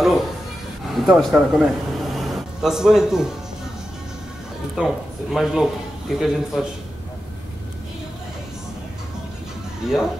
Alô? Então, os caras, como é? Está-se bem tu? Então, mais louco, o que é que a gente faz? E yeah?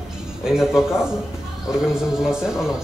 aí na tua casa? Organizamos uma cena ou não?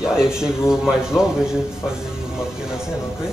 Yeah, eu chego mais logo e a gente faz aí uma pequena cena, ok?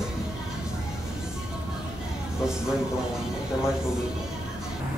Está-se bem, então até mais logo.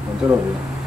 Não te ouvi.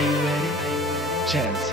Are you ready? Chance.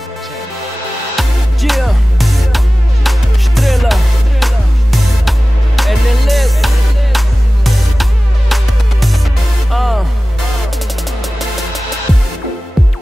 Yeah. Estrela. NLS. Ah.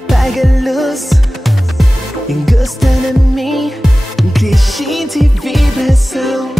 Paga a luz, encosta na mim, crescente vibração,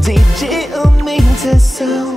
DJ aumentação.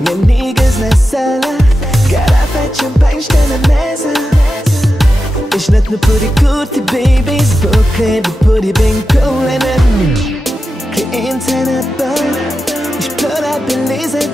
Minha amigas na sala, garrafa de champanhe está na mesa. Işletme pretty good babies Bakay bu pretty ben kolenen Ke internette Ich blöd ab in Leser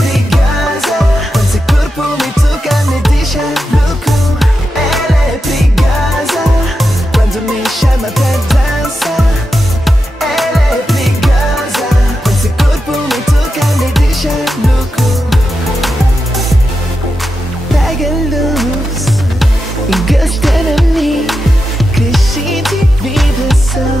crescente vibração.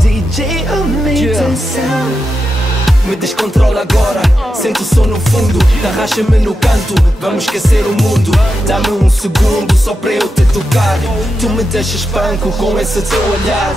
DJ aumentação. Me descontrola agora, sento o som no fundo Tarraxa-me no canto, vamos esquecer o mundo Dá-me um segundo só para eu te tocar Tu me deixas panco com esse teu olhar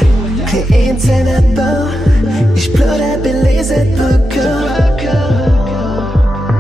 Cliente na boa, explora a beleza do corpo.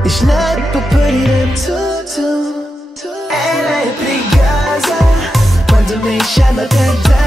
Ich nicht por poder tudo. me shallow than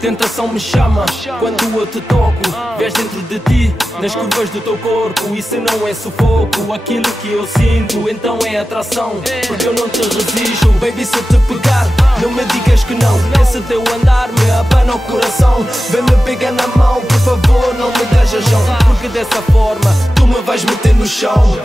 Tentação me chama quando eu te toco. Vês dentro de ti, nas curvas do teu corpo. Isso não é sufoco, aquilo que eu sinto Então é atração, porque eu não te resisto Baby, se te pegar, não me digas que não. Esse teu andar me abana o coração. Vem me pegar na mão, por favor, não me dá jajão Porque dessa forma, tu me vais meter no chão.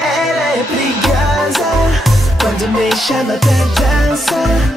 Ela é perigosa quando me chama pra dançar.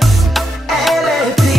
Ela é perigosa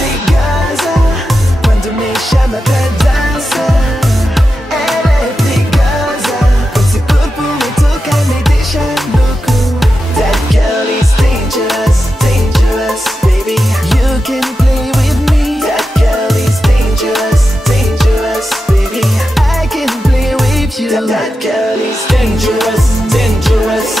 That girl is dangerous, dangerous,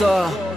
Uh.